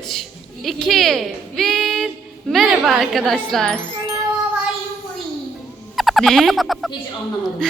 3, 2, 1. Merhaba arkadaşlar. Ne? Hiç anlamadım.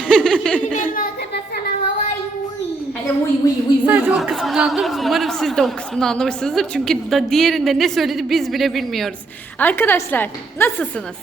Hele vuy vuy vuy vuy. Sadece o kısmını anladınız. Umarım siz de o kısmını anlamışsınızdır. Çünkü da diğerinde ne söyledi biz bile bilmiyoruz. Arkadaşlar nasılsınız?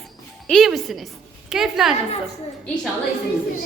İyi misiniz? Keyifler nasıl? İnşallah iyisinizdir.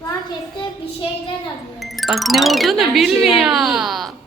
Markette bir şeyler alıyoruz. Bak ne olduğunu bilmiyor.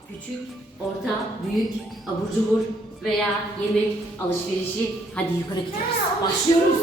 Küçük, orta, büyük, abur cubur veya yemek alışverişi. Hadi yukarı gidiyoruz. Başlıyoruz.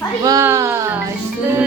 Başlıyor.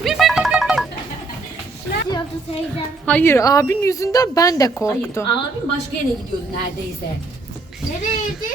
Bir, bir, bir, bir, bir. Ne diyordu teyzem? Hayır abin yüzünden ben de Hayır, korktum. abim başka yere gidiyordu neredeyse. Nereydi?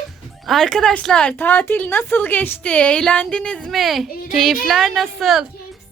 Arkadaşlar tatil nasıl geçti? Eğlendiniz mi? Keyifler nasıl?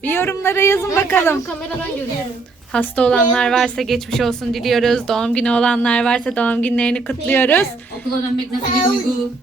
Bir yorumlara yazın bakalım. Kameradan görüyorum. Hasta olanlar varsa geçmiş olsun diliyoruz. Doğum günü olanlar varsa doğum günlerini kutluyoruz. Okula dönmek nasıl bir duygu?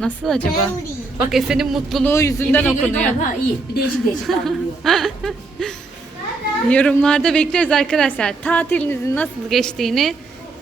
Nasıl acaba? Bak Efe'nin mutluluğu yüzünden Emir'e göre okunuyor. galiba iyi. Bir değişik değişik anlıyor. Yorumlarda bekliyoruz arkadaşlar. Tatilinizin nasıl geçtiğini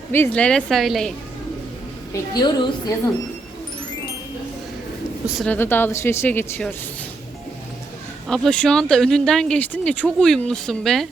bizlere söyleyin. Bekliyoruz. Yazın. Bu sırada da alışverişe geçiyoruz. Abla şu anda önünden geçtin de çok uyumlusun be.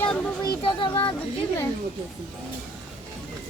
Ya bu videoda da vardı değil mi?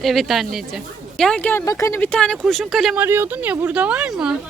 Evet anneciğim. Gel gel bak hani bir tane kurşun kalem arıyordun ya burada var mı?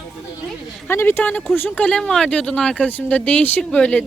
Hani bir tane kurşun kalem var diyordun arkadaşımda değişik böyle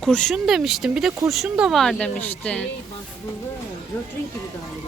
kurşun demiştin bir de kurşun da var demiştin.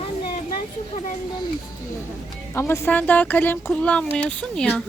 Anne ben şu kalemden istiyorum. Ama sen daha kalem kullanmıyorsun ya.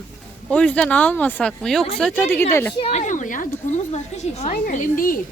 O yüzden almasak mı? Yoksa hadi gidelim. Hadi ama ya konumuz başka şey şu an. Kalem değil.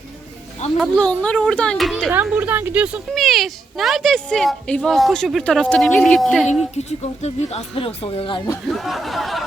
Abla onlar oradan gitti. Sen buradan gidiyorsun. Emir neredesin? Eyvah koş öbür taraftan Emir gitti. Emir küçük, orta, büyük asperos oluyor galiba.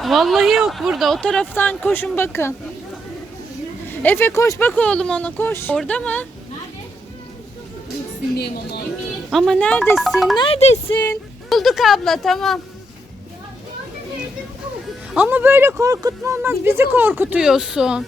Vallahi yok burada. O taraftan koşun bakın. Efe koş bak oğlum onu koş. Orada mı? Ama neredesin? Neredesin? Bulduk abla tamam. Ama böyle korkutma olmaz. Bizi korkutuyorsun.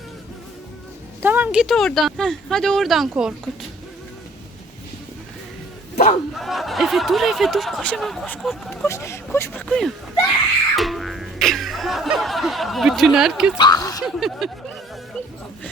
Tamam git oradan. Heh, hadi oradan korkut. Bam! Efe dur Efe dur. Koş hemen koş korkut koş. Koş bakıyor. Bütün herkes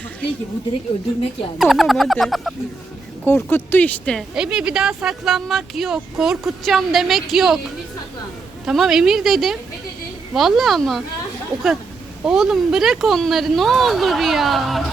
Bak değil ki bu direkt öldürmek yani. Tamam hadi. Korkuttu işte. Emir bir daha saklanmak yok. Korkutacağım demek yok. Tamam Emir dedim. Vallahi ama. O. Oğlum bırak onları ne olur ya.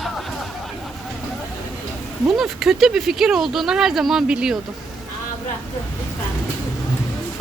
Bunun kötü bir fikir olduğunu her zaman biliyordum. Aa bıraktı lütfen.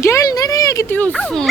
Gel nereye gidiyorsun?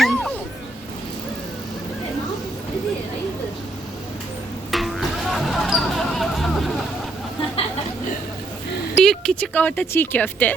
Büyük küçük orta çiğ köfte.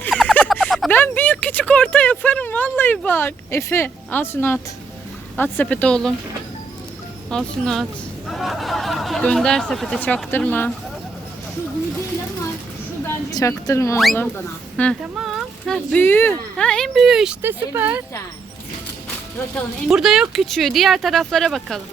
ben büyük küçük orta yaparım vallahi bak. Efe al şunu at. At sepete oğlum. Al şunu at. Gönder sepete çaktırma. Çaktırma oğlum. Heh. Tamam. Ha, büyüğü. Ha en büyüğü işte süper. Burada yok küçüğü. Diğer taraflara bakalım.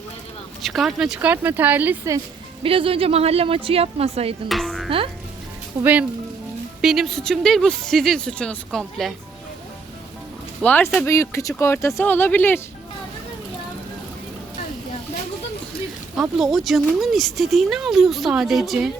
Çıkartma çıkartma terlisin. Biraz önce mahalle maçı yapmasaydınız. Ha? Bu benim benim suçum değil bu sizin suçunuz komple. Varsa büyük küçük ortası olabilir. Ben buldum. Abla o canının istediğini alıyor sadece.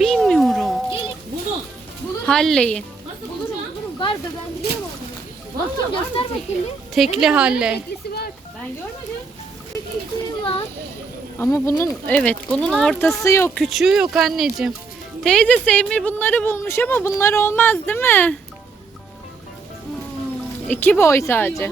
Bilmiyorum. Buldun. Halleyin. Bulurum bulurum. Galiba ben biliyorum onu. Bakayım göster bakayım bir. Tekli halle. Teklisi var. Ben görmedim. Teklisi var. Ama bunun evet bunun ortası yok, küçüğü yok anneciğim. Teyze Emir bunları bulmuş ama bunlar olmaz değil mi? İki boy sadece.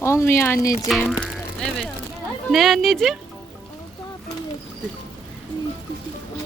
Olmuyor anneciğim. Evet. Ne anneciğim?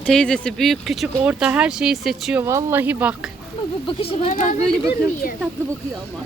Teyzesi büyük küçük orta her şeyi seçiyor vallahi bak. Bak bakışa bak bak böyle bakıyor. Çok tatlı bakıyor ama.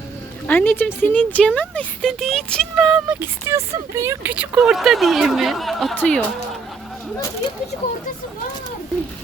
Anneciğim senin canın istediği için mi almak istiyorsun büyük küçük orta diye mi? Atıyor. Bunun büyük küçük ortası var.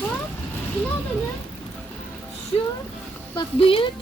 Bak. Şunu al hele. Şu. Bak büyük.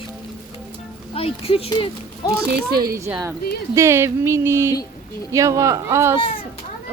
Ay küçük. Orta. Bir şey söyleyeceğim. Büyük. Dev, mini, bir- yava, az.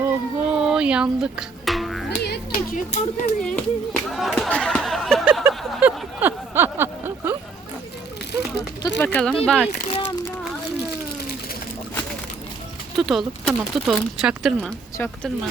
Oho yandık. Tut bakalım bak. Tut oğlum. Tamam tut oğlum. Çaktırma. Çaktırma.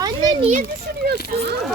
Anne niye düşürüyorsun?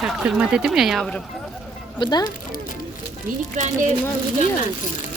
Çaktırma dedim ya yavrum. Bu da Minik bende bulacağım ben sana.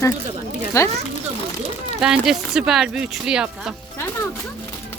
Da. Bir dakika. Da buldu. bence süper bir üçlü yaptım. Sen ne yaptın?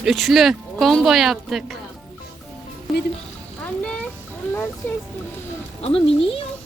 Üçlü. Combo yaptık. Anne bunlar ses Ama mini yok.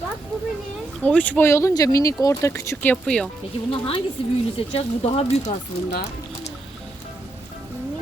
Bak bu benim. O üç boy olunca minik orta küçük yapıyor. Peki bundan hangisi büyüğünü seçeceğiz? Bu daha büyük aslında.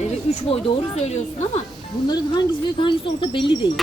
Evet 3 boy doğru söylüyorsun ama bunların hangisi büyük hangisi orta belli değil.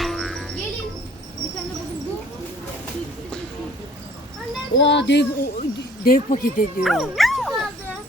Gelin. Bir tane buldum bu. Anne Oha dev o, dev paket ediyor. ne kaldı?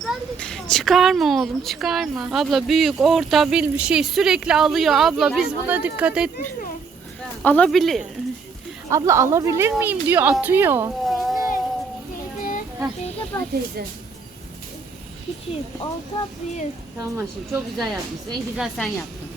Ben de Çıkarma oğlum çıkarma. Abla büyük orta bil bir şey sürekli alıyor abla biz buna dikkat et. Alabilir. Abla alabilir miyim diyor atıyor. Teyze. Teyze. Küçük, orta, büyük. Tamam aşkım çok güzel yapmışsın. En güzel sen yaptın.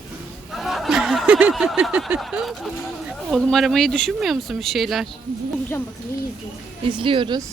Oğlum aramayı düşünmüyor musun bir şeyler? Bulacağım bakın iyi izleyin. İzliyoruz.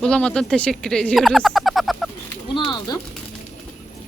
Bulamadın teşekkür ediyoruz. Bunu aldım.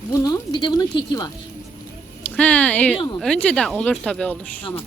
Bunu bir de bunun keki var. He, e, Biliyor önceden olur tabi olur. Tamam.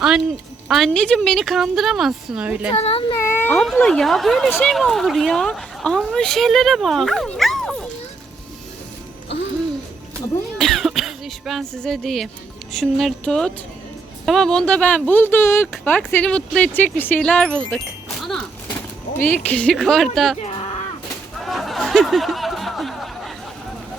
An anneciğim beni kandıramazsın öyle. Sen anne. Abla ya böyle şey mi olur ya? Almış şeylere bak. İş ben size diyeyim. Şunları tut. Tamam onu da ben bulduk. Bak seni mutlu edecek bir şeyler bulduk. Ana. Bir küçük orta.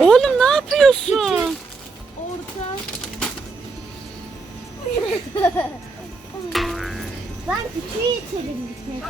Oğlum ne yapıyorsun? Orta. ben küçüğü içerim bir tek.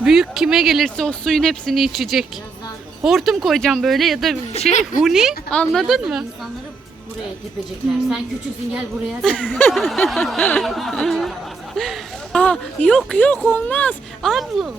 Büyük kime gelirse o suyun hepsini içecek. Birazdan, Hortum koyacağım böyle ya da şey huni anladın birazdan mı? insanları buraya tepecekler. Sen küçüksün gel buraya. Sen büyüksün. Aa, yok yok olmaz. Abla.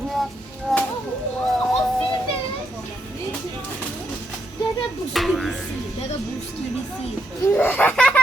Dede buz gibisi. Dede buz gibisi.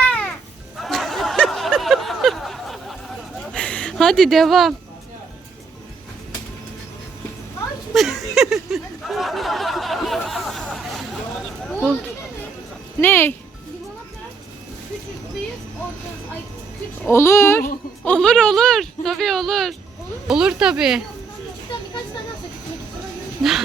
hadi devam. Bu- Ne? Olur. Olur olur. Tabii olur. Olur tabii.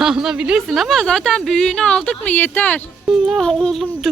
Alabilirsin ama zaten büyüğünü aldık mı yeter. Allah oğlum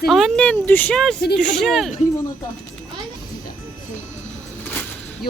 senin. Annem düşer. oldu limonata.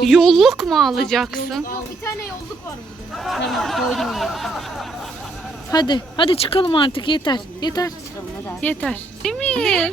Yolluk mu alacaksın? Yok bir tane yolluk var burada. Tamam koydum onu. Hadi hadi çıkalım artık yeter. Yeter. Yeter. Emir.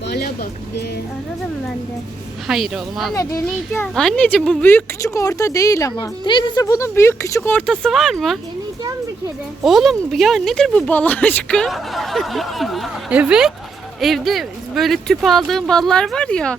Bala bak de. Aradım ben de. Hayır oğlum al. Anne deneyeceğim. Anneciğim bu büyük küçük orta değil ama. Teyzesi bunun büyük küçük ortası var mı? Deneyeceğim bir kere. Oğlum ya nedir bu bal aşkı? evet. Evde böyle tüp aldığım ballar var ya.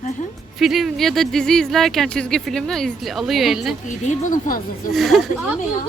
Film ya da dizi izlerken çizgi filmden izli, alıyor eline. Çok iyi değil balın fazlası. O kadar da yeme ya.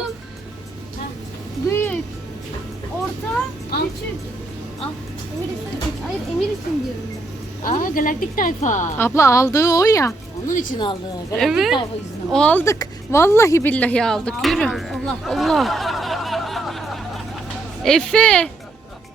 Büyük. Orta. Al. Küçük. Al. Emir için. Hayır Emir için diyorum ben. Aa galaktik tayfa. Abla aldığı o ya. Onun için aldı. Galaktik Evet. tayfa yüzünden. O aldık. Vallahi billahi aldık. Yürü. Allah. Allah. Efe.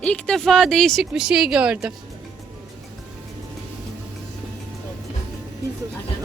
İlk defa değişik bir şey gördüm.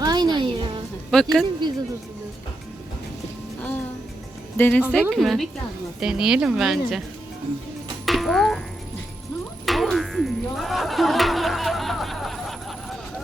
Aynen ya. Bakın Pizza sosu. denesek mi? Yemek lazım aslında. Deneyelim bence.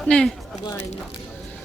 Ne?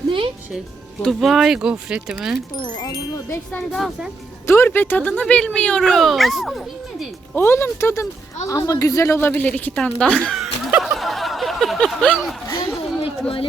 Ne? Şey. Dubai gofreti mi? Oo Allah'ım. Beş tane daha al sen. Dur be tadını bilmiyoruz. Nasıl bilmedin? Oğlum tadın. Allah Ama güzel olabilir iki tane daha. Güzel de.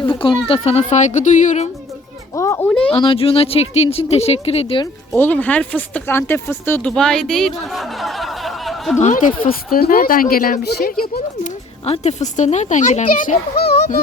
Bu konuda sana saygı duyuyorum. Aa o ne? Anacuğuna çektiğin için teşekkür ediyorum. Oğlum her fıstık Antep fıstığı Dubai değil. Antep fıstığı nereden gelen bir şey? Yapalım mı? Antep fıstığı nereden gelen bir şey? Hı,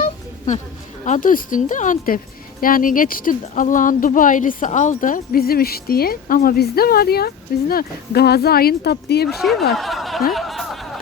hı. Adı üstünde Antep. Yani geçti Allah'ın Dubai'lisi aldı bizim iş diye. Ama bizde var ya. Bizde Gazi Ayın Tap diye bir şey var. Ha?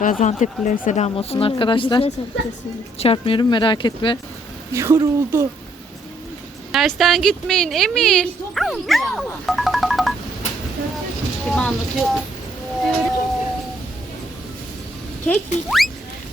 Gaziantep'lilere selam olsun arkadaşlar. Şey. Çarpmıyorum merak etme. Yoruldu. Dersten gitmeyin Emir.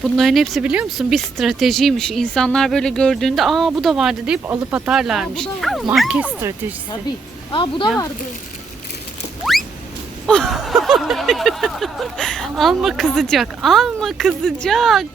Bunların hepsi biliyor musun? Bir stratejiymiş. İnsanlar böyle gördüğünde aa bu da vardı deyip alıp atarlarmış. Aa, bu da. Market stratejisi. Tabii. Aa bu da vardı. Alma kızacak. Alma kızacak.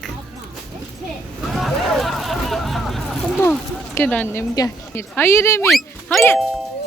Allah. Gel annem gel. Hayır Emir. Hayır.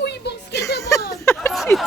Uy baskete bak. Şey.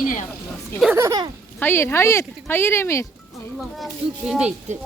Yine yaptı basket. Hayır hayır. Hayır Emir. Allah. Dur beni de itti.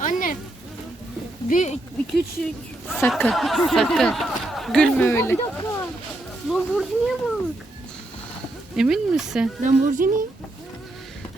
Anne. Bir, iki, üç. Bir Sakın. Sakın. Gülme öyle. dakika. Lamborghini'ye bak. Emin misin? Lamborghini.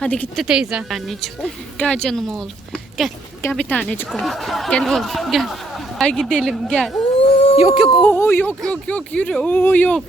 Hadi gitti teyze. Anneciğim. Gel canım oğlum. Gel. Gel bir tanecik oğlum. Gel oğlum gel. Gel gidelim gel. Yok yok oo yok yok yok yürü oo yok.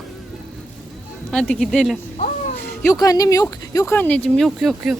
Hadi gidelim. Yok annem yok. Yok anneciğim yok yok yok.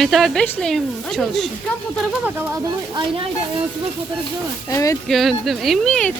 Metal 5 ile mi çalışıyor? Çıkan fotoğrafa bak ama adamın aynı aynı hayatında fotoğrafı var. Evet gördüm. Emir.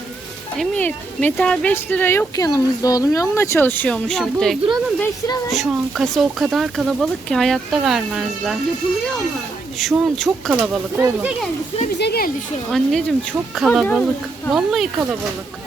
Emir. Metal 5 lira yok yanımızda oğlum. Onunla çalışıyormuşum Ya tek. bozduranın 5 lira ver. Şu an kasa o kadar kalabalık ki hayatta vermezler. Yapılıyor ama. Şu an çok kalabalık Sıra oğlum. bize geldi. Sıra bize geldi şu an. Anneciğim çok kalabalık. Vallahi kalabalık.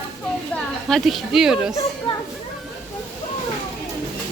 Hadi gidiyoruz.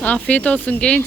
Afiyet olsun genç.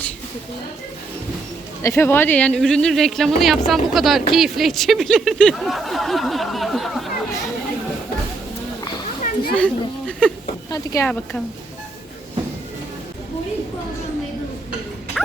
Efe var ya yani ürünün reklamını yapsam bu kadar keyifle içebilirdin. Hadi gel bakalım.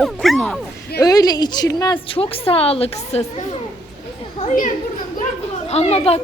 Okuma. Öyle içilmez. Çok sağlıksız. Ama bak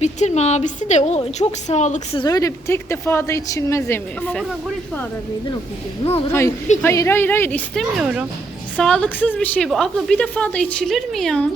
bitirme abisi de o çok sağlıksız. Öyle bir tek defada içilmez Emi Ama Efe. buradan Goril Bağır'a meydan okuyacağım. Ne olur Hayır, kere. hayır, hayır, hayır istemiyorum. Sağlıksız bir şey bu. Abla bir defada içilir mi ya?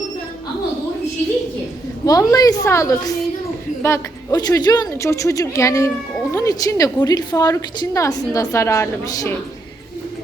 Ama doğru bir şey değil ki. Vallahi sağlıksız. Meydan okuyor. Bak o çocuğun, o çocuk yani onun için de Goril Faruk için de aslında zararlı bir şey.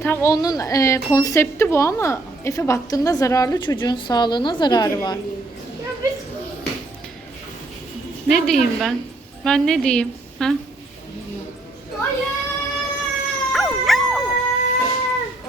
Tam onun e, konsepti bu ama Efe baktığında zararlı çocuğun sağlığına zararı var. Ne diyeyim ben? Ben ne diyeyim? Ha? Hayır.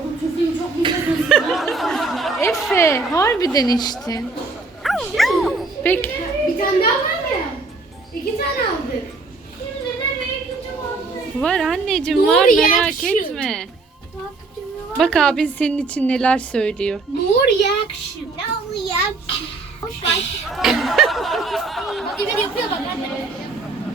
Oğlum çocuğum çok güzel. Efe harbiden içtin. Peki. Bir tane daha var mı? İki tane aldık. Var anneciğim var merak etme. Bak abin senin için neler söylüyor. More reaction. No reaction.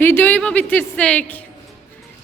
Videoyu mu bitirsek?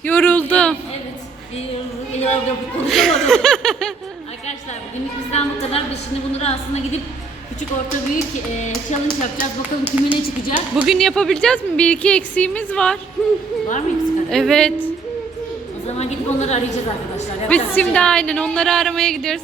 Yoruldum. Evet. Bir, bir, bir konuşamadım. Arkadaşlar bugünlük bizden bu kadar. Biz şimdi Bunur aslında gidip küçük orta büyük e, challenge yapacağız. Bakalım kimin ne çıkacak. Bugün yapabileceğiz mi? Bir iki eksiğimiz var. Var mı eksik? Evet. O zaman gidip onları arayacağız arkadaşlar. Biz Yapacağız. şimdi aynen onları aramaya gidiyoruz.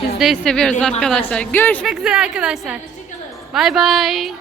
Sizleri seviyoruz Gidelim arkadaşlar. Görüşmek üzere arkadaşlar. Hoşçakalın. Bay bay.